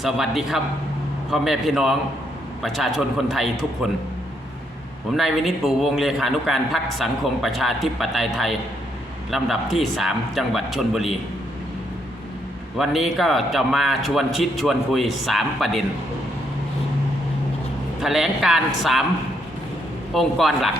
สวัสดีครับพ่อแม่พี่น้องประชาชนคนไทยทุกคน ผมนายวินิตปู่วงเลขานุการพักสังคมประชาธิปไตยไทยลำดับที่ 3 จังหวัดชนบุรี วันนี้ก็จะมาชวนคิดชวนคุย 3 ประเด็น แถลงการ 3 องค์กรหลัก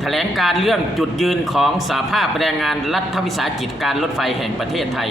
แถลงการเรื่องจุดยืนของสาภาพแรงงานรัฐวิสาหกิจการรถไฟแห่งประเทศไทย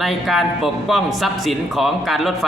ในการปกป้องทรัพย์สินของการรถไฟ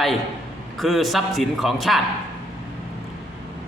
คือทรัพย์สินของชาติ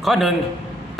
ข้อหนึ่ง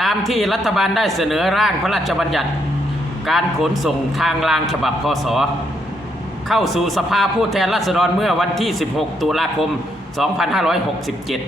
ตามที่รัฐบาลได้เสนอร่างพระราชบัญญัติ การขนส่งทางรางฉบับพศ เข้าสู่สภาผู้แทนราษฎรเมื่อวันที่ 16 ตุลาคม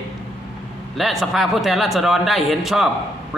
2567 และสภาผู้แทนราษฎรได้เห็นชอบ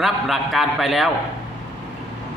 รับหลักการไปแล้ว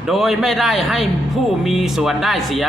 โดยไม่ได้ให้ผู้มีส่วนได้เสีย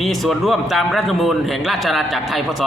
มีส่วนร่วมตามรัฐธรรมนูญแห่งราชอาณาจักรไทยพศ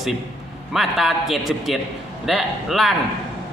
2560 มาตรา 77 และร่าง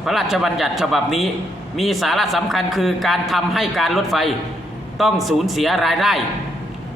พระราชบัญญัติฉบับนี้ มีสาระสำคัญคือการทำให้การรถไฟต้องสูญเสียรายได้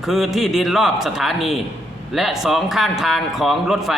คือที่ดินรอบสถานี และสองข้างทางของรถไฟ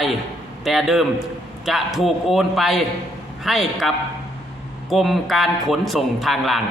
แต่เดิมจะถูกโอนไปให้กับกรมการขนส่งทางราง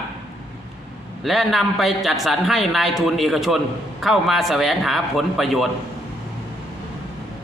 และนำไปจัดสรรให้นายทุนเอกชน เข้ามาแสวงหาผลประโยชน์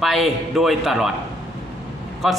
ไปโดยตลอด ข้อ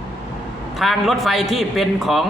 2. ทางรถไฟที่เป็นของ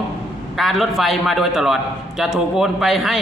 การรถไฟมาโดยตลอด จะถูกโอนไปให้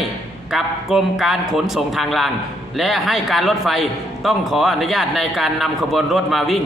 กับกรมการขนส่งทางราง และให้การรถไฟต้องขออนุญาตในการนำขบวนรถมาวิ่ง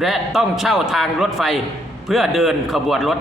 และต้องเช่าทางรถไฟเพื่อเดินขบวนรถ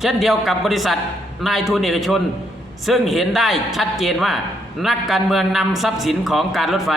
เช่นเดียวกับบริษัทนายทุนเอกชน ซึ่งเห็นได้ชัดเจนว่า นักการเมืองนำทรัพย์สินของการรถไฟ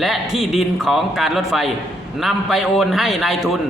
และที่ดินของการรถไฟนำไปโอนให้นายทุน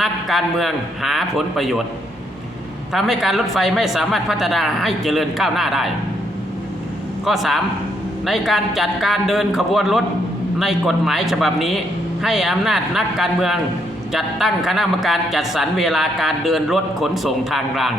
นักการเมืองหาผลประโยชน์ทำให้การรถไฟไม่สามารถพัฒนาให้เจริญก้าวหน้าได้ ข้อ 3. ในการจัดการเดินขบวนรถในกฎหมายฉบับนี้ ให้อำนาจนักการเมือง จัดตั้งคณะกรรมการจัดสรรเวลาการเดินรถขนส่งทางราง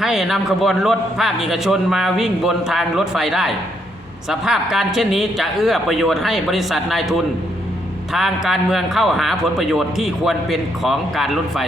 ให้นำขบวนรถภาคเอกชนมาวิ่งบนทางรถไฟได้ สภาพการเช่นนี้จะเอื้อประโยชน์ให้บริษัทนายทุน ทางการเมืองเข้าหาผลประโยชน์ที่ควรเป็นของการรถไฟ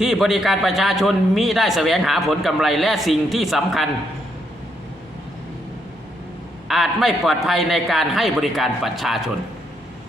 ที่บริการประชาชนมิได้แสวงหาผลกำไรและสิ่งที่สำคัญ อาจไม่ปลอดภัยในการให้บริการประชาชน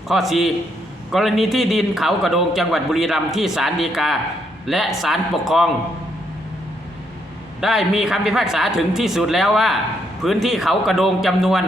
ข้อ 4 กรณีที่ดินเขากระโดงจังหวัดบุรีรัมย์ที่ศาลฎีกา และศาลปกครอง ได้มีคำพิพากษาถึงที่สุดแล้วว่า พื้นที่เขากระโดงจำนวน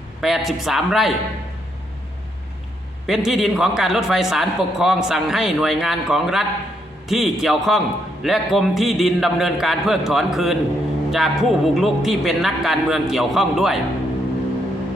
5,083 ไร่ เป็นที่ดินของการรถไฟสารปกครองสั่งให้หน่วยงานของรัฐที่เกี่ยวข้อง และกรมที่ดินดำเนินการเพิกถอนคืน จากผู้บุกรุกที่เป็นนักการเมืองเกี่ยวข้องด้วย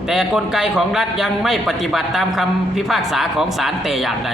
แต่กลไกของรัฐยังไม่ปฏิบัติตามคำพิพากษาของศาลแต่อย่างใด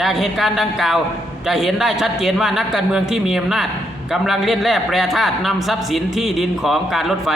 จากเหตุการณ์ดังกล่าว จะเห็นได้ชัดเจนว่านักการเมืองที่มีอำนาจกำลังเล่นแร่แปรธาตุนำทรัพย์สินที่ดินของการรถไฟ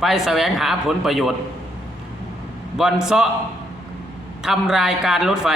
ไปแสวงหาผลประโยชน์บอนเซาะทำรายการรถไฟ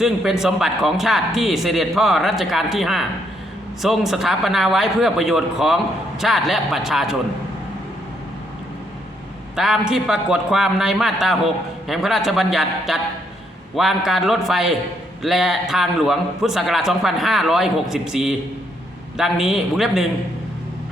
ซึ่งเป็นสมบัติของชาติที่เสด็จพ่อรัชกาลที่ 5 ทรงสถาปนาไว้เพื่อประโยชน์ของชาติและประชาชน ตามที่ปรากฏความในมาตรา 6 แห่งพระราชบัญญัติจัดวางการรถไฟ และทางหลวงพุทธศักราช 2564 ดังนี้วงเล็บหนึ่ง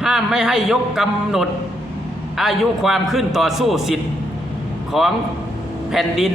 ห้ามไม่ให้ยกกำหนดอายุความขึ้นต่อสู้สิทธิ์ของแผ่นดิน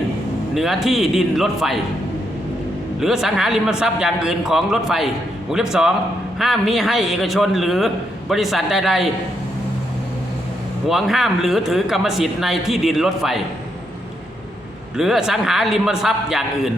เหนือที่ดินรถไฟ หรือสังหาริมทรัพย์อย่างอื่นของรถไฟวงเล็บสองห้ามมิให้เอกชนหรือบริษัทใดๆห่วงห้ามหรือถือกรรมสิทธิ์ในที่ดินรถไฟ หรือสังหาริมทรัพย์อย่างอื่น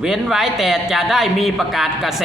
เว้นไว้แต่จะได้มีประกาศกระแส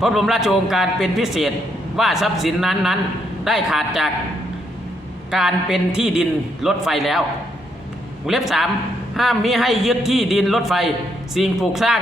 พระบรมราชโองการเป็นพิเศษว่าทรัพย์สินนั้นนั้นได้ขาดจากการเป็นที่ดินรถไฟแล้ววงเล็บสามห้ามมิให้ยึดที่ดินรถไฟ สิ่งปลูกสร้าง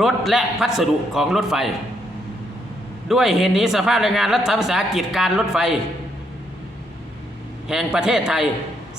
รถและพัสดุของรถไฟ ด้วยเหตุนี้สภาพแรงงานรัฐวิสาหกิจการรถไฟ แห่งประเทศไทย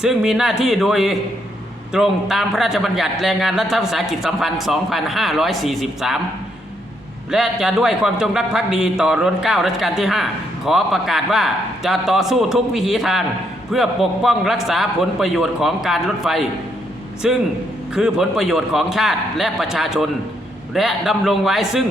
ซึ่งมีหน้าที่โดย ตรงตามพระราชบัญญัติแรงงานรัฐวิสาหกิจสัมพันธ์ 2543 และจะด้วยความจงรักภักดีต่อรนเก้ารัชกาลที่5ขขอประกาศว่าจะต่อสู้ทุกวิถีทาง เพื่อปกป้องรักษาผลประโยชน์ของการรถไฟ ซึ่งคือผลประโยชน์ของชาติและประชาชน และดำรงไว้ซึ่ง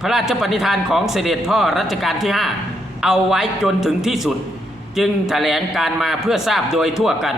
พระราชปณิธานของเสด็จพ่อรัชกาลที่ 5 เอาไว้จนถึงที่สุด จึงแถลงการมาเพื่อทราบโดยทั่วกัน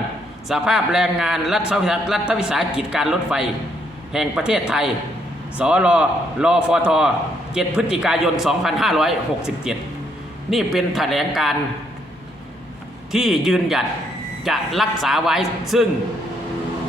สภาพแรงงานรัฐรัฐวิสาหกิจการรถไฟ แห่งประเทศไทย สรรฟท 7 พฤศจิกายน 2567 นี่เป็นแถลงการที่ยืนหยัดจะรักษาไว้ซึ่ง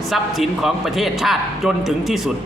ทรัพย์สินของประเทศชาติจนถึงที่สุด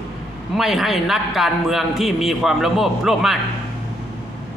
ไม่ให้นักการเมืองที่มีความละโมบโลภมาก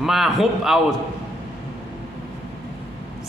มาฮุบเอา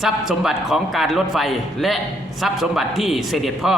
ทรัพย์สมบัติของการรถไฟและทรัพย์สมบัติที่เสด็จพ่อ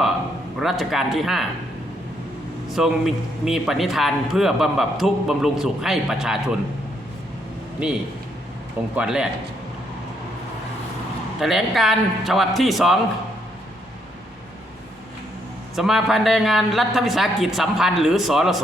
รัชกาลที่ 5 ทรงมีมีปณิธานเพื่อบำบัดทุกข์บำรุงสุขให้ประชาชน นี่องค์กรแรก แถลงการฉบับที่สองสมาพันธ์แรงงานรัฐวิสาหกิจสัมพันธ์หรือสอรส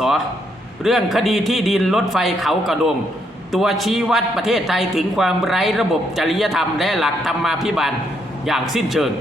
เรื่องคดีที่ดินรถไฟเขากระโดง ตัวชี้วัดประเทศไทยถึงความไร้ระบบจริยธรรมและหลักธรรมาภิบาลอย่างสิ้นเชิง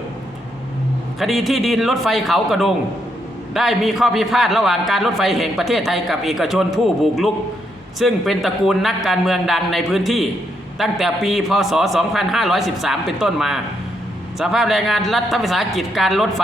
คดีที่ดินรถไฟเขากระดง ได้มีข้อพิพาทระหว่างการรถไฟแห่งประเทศไทยกับเอกชนผู้บุกลุก ซึ่งเป็นตระกูลนักการเมืองดังในพื้นที่ ตั้งแต่ปีพศ 2513 เป็นต้นมา สภาพแรงงานรัฐวิสาหกิจการรถไฟ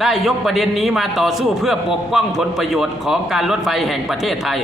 ได้ยกประเด็นนี้มาต่อสู้เพื่อปกป้องผลประโยชน์ของการรถไฟแห่งประเทศไทย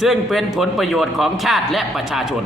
ซึ่งเป็นผลประโยชน์ของชาติและประชาชน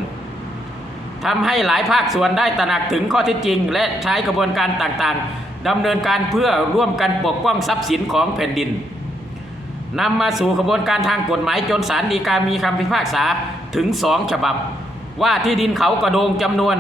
ทำให้หลายภาคส่วนได้ตระหนักถึงข้อเท็จจริง และใช้กระบวนการต่างๆดำเนินการเพื่อร่วมกันปกป้องทรัพย์สินของแผ่นดินนำมาสู่กระบวนการทางกฎหมายจนศาลฎีกามีคำพิพากษาถึงสองฉบับ ว่าที่ดินเขากระโดงจำนวน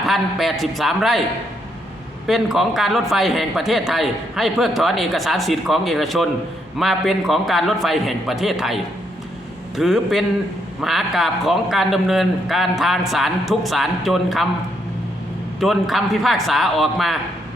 5,083 ไร่ เป็นของการรถไฟแห่งประเทศไทย ให้เพิกถอนเอกสารสิทธิ์ของเอกชน มาเป็นของการรถไฟแห่งประเทศไทย ถือเป็นมหากราบของการดำเนินการทางศาลทุกศาลจนคำจนคำพิพากษาออกมา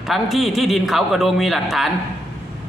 ทั้งที่ที่ดินเขากระโดงมีหลักฐาน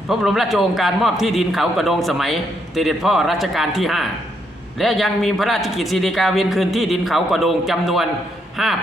พระบรมราชโองการมอบที่ดินเขากระโดงสมัยเสด็จพ่อรัชกาลที่ 5 และยังมีพระราชกิจสีดีกาเวียนคืนที่ดินเขากระโดงจำนวน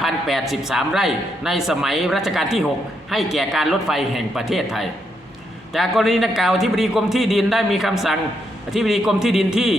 5,083 ไร่ในสมัยรัชกาลที่ 6 ให้แก่การรถไฟแห่งประเทศไทย จากกรณีดังกล่าวที่บดีกรมที่ดินได้มีคำสั่งที่บดีกรมที่ดินที่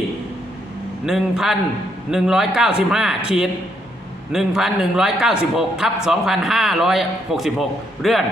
1,195ขีด1,196ทับ2,566 เรื่อง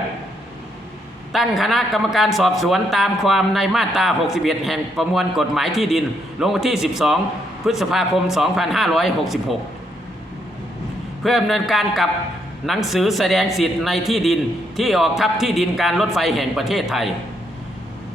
ตั้งคณะกรรมการสอบสวนตามความในมาตรา 61 แห่งประมวลกฎหมายที่ดิน ลงวันที่ 12 พฤษภาคม 2566 เพื่อดำเนินการกับหนังสือแสดงสิทธิ์ในที่ดินที่ออกทับที่ดินการรถไฟแห่งประเทศไทย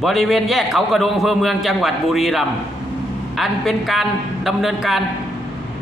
บริเวณแยกเขากระดงอำเภอเมืองจังหวัดบุรีรัมย์ อันเป็นการดำเนินการ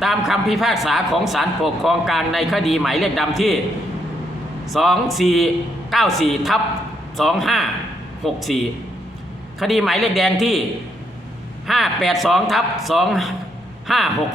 ตามคำพิพากษาของศาลปกครองกลางในคดีหมายเลขดำที่ 2494ทับ2564 คดีหมายเลขแดงที่ 582ทับ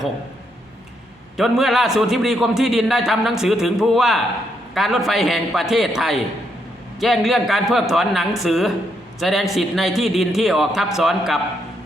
2566 จนเมื่อล่าสุดที่บดีกรมที่ดินได้ทำหนังสือถึงผู้ว่าการรถไฟแห่งประเทศไทย แจ้งเรื่องการเพิกถอนหนังสือ แสดงสิทธิ์ในที่ดินที่ออกทับซ้อนกับ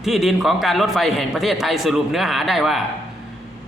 ที่ดินของการรถไฟแห่งประเทศไทยสรุปเนื้อหาได้ว่า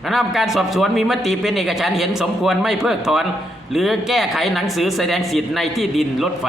คณะกรรมการสอบสวนมีมติเป็นเอกฉันเห็นสมควรไม่เพิกถอน หรือแก้ไขหนังสือแสดงสิทธิ์ในที่ดินรถไฟ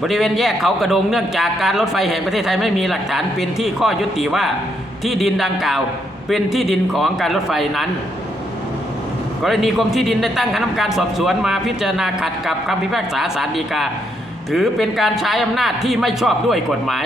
บริเวณแยกเขากระโดงเนื่องจากการรถไฟแห่งประเทศไทยไม่มีหลักฐานเป็นที่ข้อยุติว่าที่ดินดังกล่าว เป็นที่ดินของการรถไฟนั้น กรณีกรมที่ดินได้ตั้งคณะกรรมการสอบสวนมาพิจารณาขัดกับคำพิพากษาศาลฎีกา ถือเป็นการใช้อำนาจที่ไม่ชอบด้วยกฎหมาย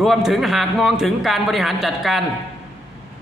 รวมถึงหากมองถึงการบริหารจัดการ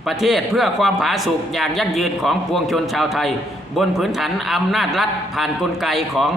ประเทศเพื่อความผาสุกอย่างยั่งยืนของปวงชนชาวไทย บนพื้นฐานอำนาจรัฐผ่านกลไกของ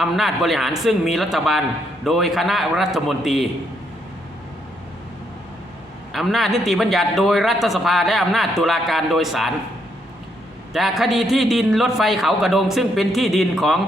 อำนาจบริหารซึ่งมีรัฐบาลโดยคณะรัฐมนตรีอำนาจนิติบัญญัติโดยรัฐสภาและอำนาจตุลาการโดยศาลจากคดีที่ดินรถไฟเขากระโดงซึ่งเป็นที่ดินของ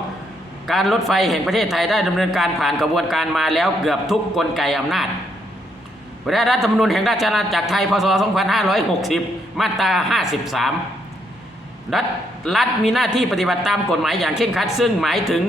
การรถไฟแห่งประเทศไทยได้ดำเนินการผ่านกระบวนการมาแล้วเกือบทุกกลไกอำนาจ รัฐธรรมนูญแห่งราชอาณาจักรไทย พศ 2560 มาตรา 53 รัฐรัฐมีหน้าที่ปฏิบัติตามกฎหมายอย่างเคร่งครัด ซึ่งหมายถึง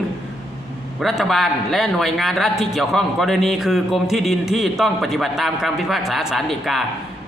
รัฐบาลและหน่วยงานรัฐที่เกี่ยวข้อง กรณีคือกรมที่ดินที่ต้องปฏิบัติตามคำพิพากษาศาลฎีกา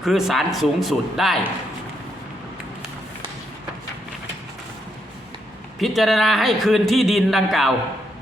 คือศาลสูงสุดได้ พิจารณาให้คืนที่ดินดังกล่าว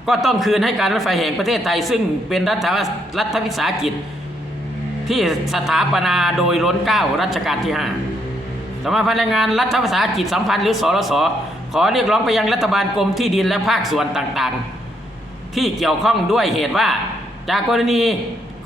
ก็ต้องคืนให้การรถไฟแห่งประเทศไทย ซึ่งเป็นรัฐวรัฐวิสาหกิจ ที่สถาปนาโดยล้นเก้ารัชกาลที่5สมาพันธ์แรงงานรัฐวิสาหกิจสัมพันธ์หรือสรสขอเรียกร้องไปยังรัฐบาลกรมที่ดินและภาคส่วนต่างๆ ที่เกี่ยวข้องด้วยเหตุว่า จากกรณี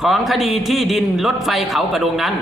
ของคดีที่ดินรถไฟเขากระโดงนั้น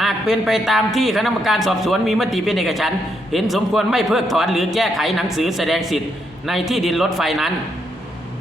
หากเป็นไปตามที่คณะกรรมการสอบสวนมีมติเป็นเอกฉันเห็นสมควรไม่เพิกถอนหรือแก้ไขหนังสือแสดงสิทธิ์ในที่ดินรถไฟนั้น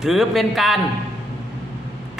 ถือเป็นการ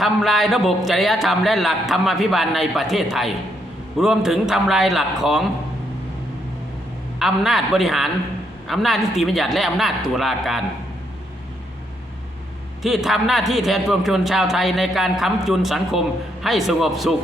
ทำลายระบบจริยธรรมและหลักธรรมาภิบาลในประเทศไทย รวมถึงทำลายหลักของอำนาจบริหารอำนาจนิติบัญญัติและอำนาจตุลาการ ที่ทำหน้าที่แทนปวงชนชาวไทยในการค้ำจุนสังคมให้สงบสุข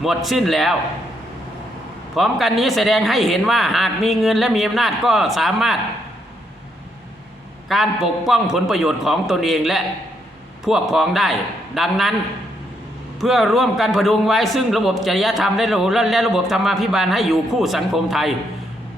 หมดสิ้นแล้ว พร้อมกันนี้แสดงให้เห็นว่าหากมีเงินและมีอำนาจก็สามารถ การปกป้องผลประโยชน์ของตนเองและ พวกพ้องได้ ดังนั้น เพื่อร่วมกันพดุงไว้ซึ่งระบบจริยธรรมและระบบและระบบธรรมาภิบาลให้อยู่คู่สังคมไทย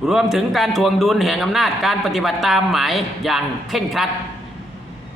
รวมถึงการทวงดุลแห่งอำนาจการปฏิบัติตามหมายอย่างเคร่งครัด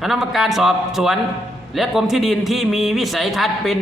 คณะกรรมการสอบสวน และกรมที่ดินที่มีวิสัยทัศน์เป็น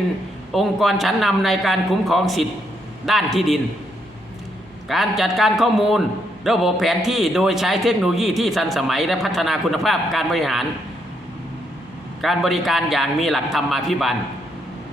องค์กรชั้นนำในการคุ้มครองสิทธิ์ด้านที่ดิน การจัดการข้อมูล ระบบแผนที่โดยใช้เทคโนโลยีที่ทันสมัยและพัฒนาคุณภาพการบริหาร การบริการอย่างมีหลักธรรมาภิบาล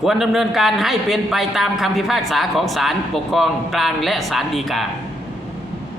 ควรดำเนินการให้เป็นไปตามคำพิพากษาของศาลปกครองกลางและศาลฎีกา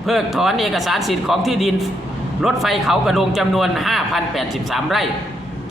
เพิกถอนเอกสารสิทธิ์ของที่ดิน รถไฟเขากระโดงจำนวน 5,083 ไร่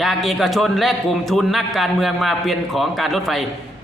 จากเอกชนและกลุ่มทุนนักการเมืองมาเป็นของการรถไฟ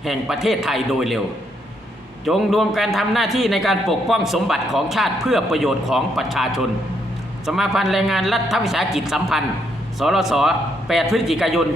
แห่งประเทศไทยโดยเร็ว จงรวมกันทำหน้าที่ในการปกป้องสมบัติของชาติเพื่อประโยชน์ของประชาชน สมาพันธ์แรงงานรัฐวิสาหกิจสัมพันธ์ สรส8พฤศจิกายน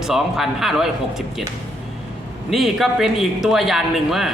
2567 นี่ก็เป็นอีกตัวอย่างหนึ่งว่า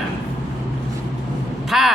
ถ้า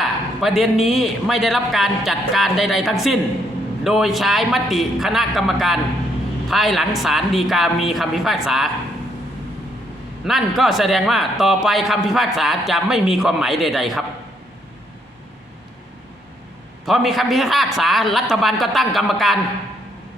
ประเด็นนี้ไม่ได้รับการจัดการใด ๆ ทั้งสิ้น โดยใช้มติคณะกรรมการ ภายหลังศาลฎีกามีคำพิพากษา นั่นก็แสดงว่าต่อไปคำพิพากษาจะไม่มีความหมายใด ๆ ครับพอมีคำพิพากษารัฐบาลก็ตั้งกรรมการ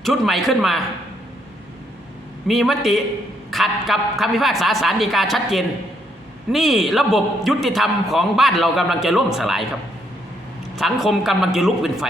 ชุดใหม่ขึ้นมา มีมติขัดกับคำพิพากษาศาลฎีกาชัดเจน นี่ระบบยุติธรรมของบ้านเรากำลังจะล่มสลายครับ สังคมกำลังจะลุกเป็นไฟ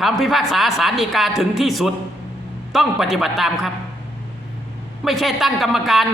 คำพิพากษาศาลฎีกาถึงที่สุดต้องปฏิบัติตามครับ ไม่ใช่ตั้งกรรมการ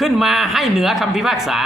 ขึ้นมาให้เหนือคำพิพากษา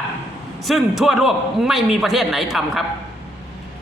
ซึ่งทั่วโลกไม่มีประเทศไหนทำครับ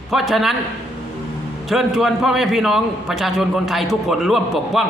เพราะฉะนั้นเชิญชวนพ่อแม่พี่น้องประชาชนคนไทยทุกคนร่วมปกป้อง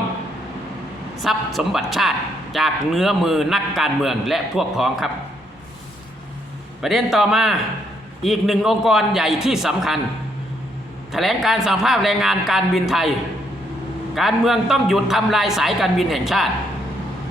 ทรัพย์สมบัติชาติจากเนื้อมือนักการเมืองและพวกพ้องครับ ประเด็นต่อมาอีกหนึ่งองค์กรใหญ่ที่สำคัญ แถลงการสหภาพแรงงานการบินไทย การเมืองต้องหยุดทำลายสายการบินแห่งชาติ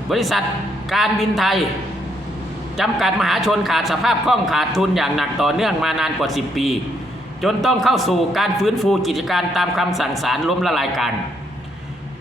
บริษัทการบินไทยจำกัดมหาชนขาดสภาพคล่องขาดทุนอย่างหนักต่อเนื่องมานานกว่า 10 ปี จนต้องเข้าสู่การฟื้นฟูกิจการตามคำสั่งศาลล้มละลายการ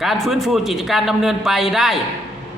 การฟื้นฟูกิจการดำเนินไปได้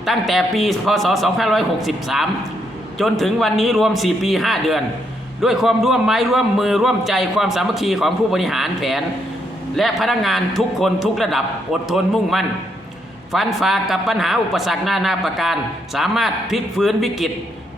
ตั้งแต่ปีพศ 2563 จนถึงวันนี้รวม 4 ปี 5 เดือน ด้วยความร่วมไม้ร่วมมือร่วมใจความสามัคคีของผู้บริหารแผน และพนักงานทุกคนทุกระดับอดทนมุ่งมั่น ฟันฝ่ากับปัญหาอุปสรรคนานาประการ สามารถพลิกฟื้นวิกฤต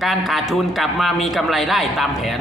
การขาดทุนกลับมามีกำไรได้ตามแผน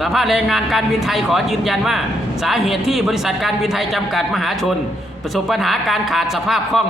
สภาพแรงงานการบินไทยขอยืนยันว่า สาเหตุที่บริษัทการบินไทยจำกัดมหาชน ประสบปัญหาการขาดสภาพคล่อง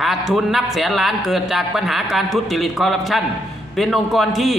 ขาดทุนนับแสนล้านเกิดจากปัญหาการทุจริตคอร์รัปชันเป็นองค์กรที่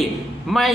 ไม่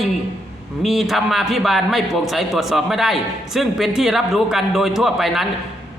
มีธรรมาภิบาลไม่โปร่งใสตรวจสอบไม่ได้ ซึ่งเป็นที่รับรู้กันโดยทั่วไปนั้น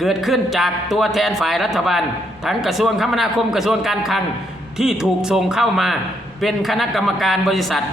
เกิดขึ้นจากตัวแทนฝ่ายรัฐบาล ทั้งกระทรวงคมนาคมกระทรวงการคลังที่ถูกส่งเข้ามา เป็นคณะกรรมการบริษัท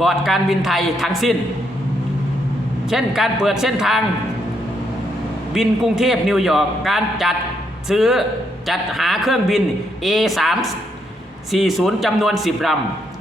บอร์ดการบินไทยทั้งสิ้น เช่นการเปิดเส้นทาง บินกรุงเทพนิวยอร์กการจัดซื้อจัดหาเครื่องบิน A340 จำนวน 10ล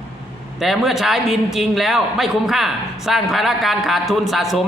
ำแต่เมื่อใช้บินจริงแล้วไม่คุ้มค่าสร้างภาระการขาดทุนสะสม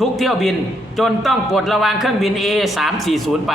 ทุกเที่ยวบินจนต้องปลดระวางเครื่องบิน A340 ไป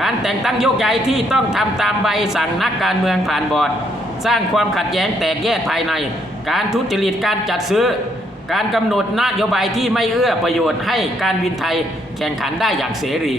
การแต่งตั้งโยกย้ายที่ต้องทำตามใบสั่งนักการเมืองผ่านบอร์ด สร้างความขัดแย้งแตกแยกภายใน การทุจริตการจัดซื้อ การกำหนดนโยบายที่ไม่เอื้อประโยชน์ให้การบินไทยแข่งขันได้อย่างเสรี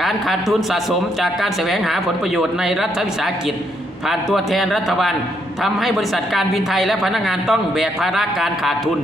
การขาดทุนสะสมจากการแสวงหาผลประโยชน์ในรัฐวิสาหกิจ ผ่านตัวแทนรัฐบาลทำให้บริษัทการบินไทยและพนักงานต้องแบกภาระการขาดทุน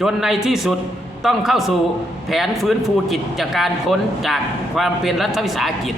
จนในที่สุดต้องเข้าสู่แผนฟื้นฟูกิจการพ้นจากความเป็นรัฐวิสาหกิจ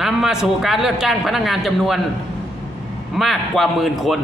นำมาสู่การเลือกจ้างพนักงานจำนวนมากกว่าหมื่นคน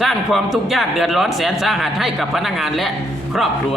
สร้างความทุกข์ยากเดือดร้อนแสนสาหัสให้กับพนักงานและครอบครัว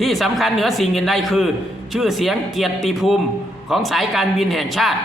ที่สำคัญเหนือสิ่งอื่นใดคือ ชื่อเสียงเกียรติภูมิของสายการบินแห่งชาติ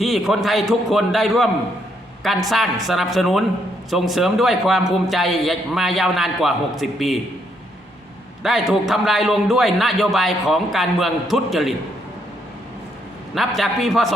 ที่คนไทยทุกคนได้ร่วมกันสร้างสนับสนุนส่งเสริมด้วยความภูมิใจมายาวนานกว่า 60 ปี ได้ถูกทำลายลงด้วยนโยบายของการเมืองทุจริต นับจากปีพศ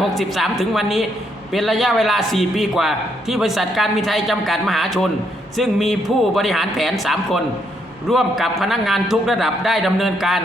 2563 ถึงวันนี้ เป็นระยะเวลา 4 ปีกว่า ที่บริษัทการบินไทยจำกัดมหาชน ซึ่งมีผู้บริหารแผน 3 คน ร่วมกับพนักงานทุกระดับได้ดำเนินการ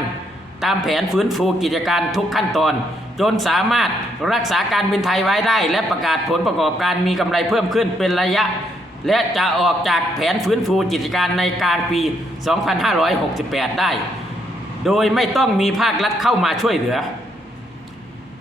ตามแผนฟื้นฟูกิจการทุกขั้นตอน จนสามารถรักษาการบินไทยไว้ได้ และประกาศผลประกอบการมีกำไรเพิ่มขึ้นเป็นระยะ และจะออกจากแผนฟื้นฟูกิจการในกลางปี 2568 ได้ โดยไม่ต้องมีภาครัฐเข้ามาช่วยเหลือ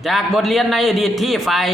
จากบทเรียนในอดีตที่ฝ่าย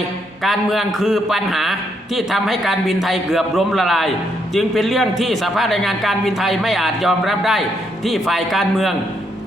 การเมืองคือปัญหาที่ทำให้การบินไทยเกือบล้มละลาย จึงเป็นเรื่องที่สภาพแรงงานการบินไทยไม่อาจยอมรับได้ที่ฝ่ายการเมือง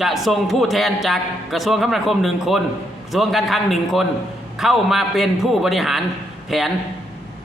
จะส่งผู้แทนจากกระทรวงคมนาคมหนึ่งคนกระทรวงการคลังหนึ่งคน เข้ามาเป็นผู้บริหารแผน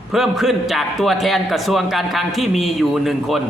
เพิ่มขึ้นจากตัวแทนกระทรวงการคลังที่มีอยู่หนึ่งคน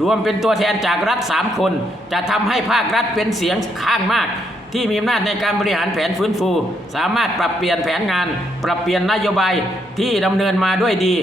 รวมเป็นตัวแทนจากรัฐสามคน จะทำให้ภาครัฐเป็นเสียงข้างมาก ที่มีอำนาจในการบริหารแผนฟื้นฟู สามารถปรับเปลี่ยนแผนงาน ปรับเปลี่ยนนโยบายที่ดำเนินมาด้วยดี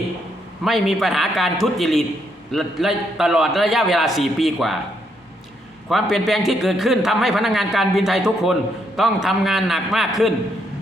ไม่มีปัญหาการทุจริตตลอดระยะเวลา 4 ปีกว่า ความเปลี่ยนแปลงที่เกิดขึ้นทำให้พนักงานการบินไทยทุกคนต้องทำงานหนักมากขึ้น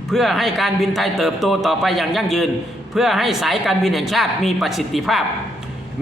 เพื่อให้การบินไทยเติบโตต่อไปอย่างยั่งยืน เพื่อให้สายการบินแห่งชาติมีประสิทธิภาพ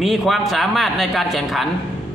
มีความสามารถในการแข่งขัน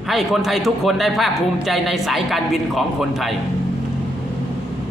ให้คนไทยทุกคนได้ภาคภูมิใจในสายการบินของคนไทย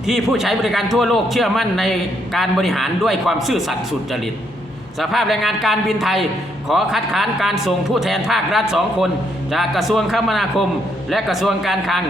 ที่ผู้ใช้บริการทั่วโลกเชื่อมั่นในการบริหารด้วยความซื่อสัตย์สุจริต สภาพแรงงานการบินไทย ขอคัดค้านการส่งผู้แทนภาครัฐสองคน จากกระทรวงคมนาคม และกระทรวงการคลัง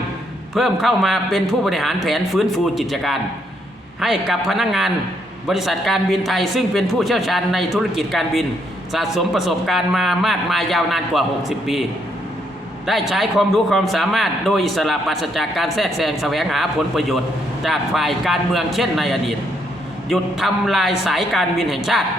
เพิ่มเข้ามาเป็นผู้บริหารแผนฟื้นฟูกิจการ ให้กับพนักงานบริษัทการบินไทย ซึ่งเป็นผู้เชี่ยวชาญในธุรกิจการบิน สะสมประสบการณ์มามากมายยาวนานกว่า 60 ปีได้ใช้ความรู้ความสามารถโดยอิสระปราศจากการแทรกแซงแสวงหาผลประโยชน์ จากฝ่ายการเมืองเช่นในอดีต หยุดทำลายสายการบินแห่งชาติ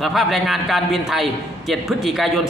สภาพแรงงานการบินไทย 7 พฤศจิกายน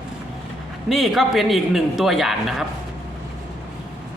2567 นี่ก็เป็นอีกหนึ่งตัวอย่างนะครับ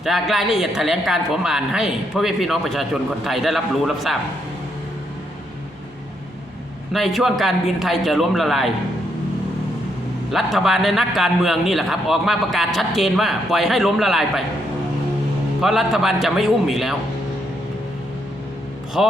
จากรายละเอียดแถลงการผมอ่านให้พ่อแม่พี่น้องประชาชนคนไทยได้รับรู้รับทราบ ในช่วงการบินไทยจะล้มละลายรัฐบาลในนักการเมืองนี่แหละครับ ออกมาประกาศชัดเจนว่า ปล่อยให้ล้มละลายไป เพราะรัฐบาลจะไม่อุ้มอีกแล้ว พอ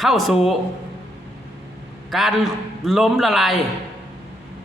เข้าสู่การล้มละลาย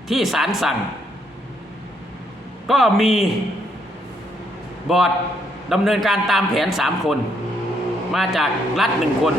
ที่ศาลสั่ง ก็มีบอร์ดดำเนินการตามแผนสามคน มาจากรัฐหนึ่งคน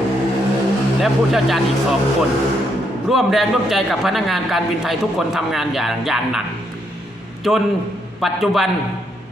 และผู้เชี่ยวชาญอีกสองคน ร่วมแรงร่วมใจกับพนักงานการบินไทยทุกคนทำงานอย่างอย่างหนัก จนปัจจุบัน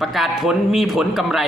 ประกาศผลมีผลกำไร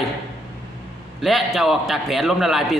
และจะออกจากแผนล้มละลายปี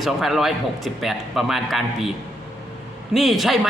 2568 ประมาณกลางปี นี่ใช่ไหม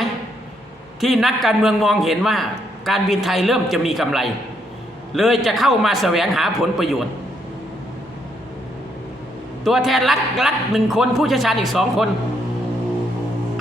ที่นักการเมืองมองเห็นว่าการบินไทยเริ่มจะมีกำไร เลยจะเข้ามาแสวงหาผลประโยชน์ ตัวแทนรัฐรัฐหนึ่งคนผู้เชี่ยวชาญอีกสองคน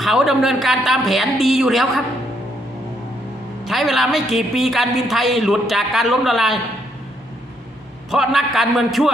เขาดำเนินการตามแผนดีอยู่แล้วครับ ใช้เวลาไม่กี่ปีการบินไทยหลุดจากการล้มละลาย เพราะนักการเมืองชั่ว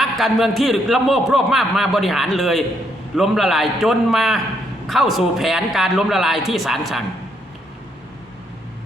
นักการเมืองที่ละโมบโลภมากมาบริหารเลย ล้มละลายจนมาเข้าสู่แผนการล้มละลายที่ศาลสั่ง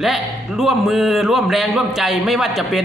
และร่วมมือร่วมแรงร่วมใจไม่ว่าจะเป็น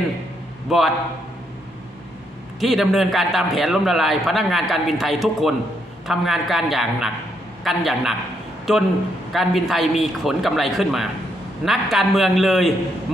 บอร์ดที่ดำเนินการตามแผนล้มละลาย พนักงานการบินไทยทุกคนทำงานการอย่างหนัก กันอย่างหนัก จนการบินไทยมีผลกำไรขึ้นมา นักการเมืองเลย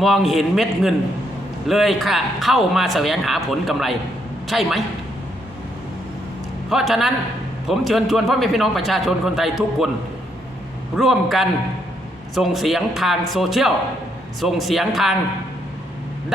มองเห็นเม็ดเงิน เลยค่ะเข้ามาแสวงหาผลกำไรใช่ไหม เพราะฉะนั้นผมเชิญชวนพ่อแม่พี่น้องประชาชนคนไทยทุกคน ร่วมกันส่งเสียงทางโซเชียลส่งเสียงทาง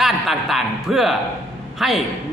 ด้านต่างๆ เพื่อให้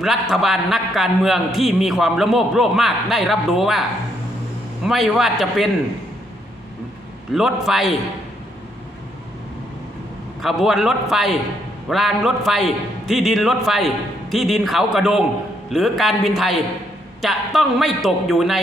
รัฐบาลนักการเมืองที่มีความละโมบโลภมากได้รับรู้ว่า ไม่ว่าจะเป็นรถไฟ ขบวนรถไฟ รางรถไฟที่ดินรถไฟ ที่ดินเขากระโดง หรือการบินไทย จะต้องไม่ตกอยู่ใน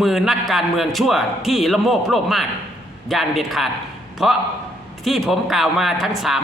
มือนักการเมืองชั่วที่ละโมบโลภมากอย่างเด็ดขาด เพราะที่ผมกล่าวมาทั้งสาม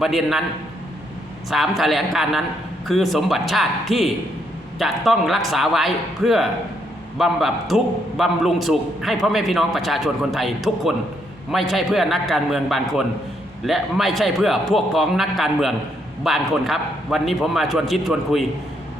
ประเด็นนั้นสามแถลงการนั้นคือสมบัติชาติที่จะต้องรักษาไว้เพื่อบำบัดทุกบำรุงสุข ให้พ่อแม่พี่น้องประชาชนคนไทยทุกคน ไม่ใช่เพื่อนักการเมืองบางคน และไม่ใช่เพื่อพวกพ้องนักการเมืองบางคนครับ วันนี้ผมมาชวนคิดชวนคุย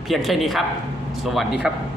เพียงแค่นี้ครับ สวัสดีครับ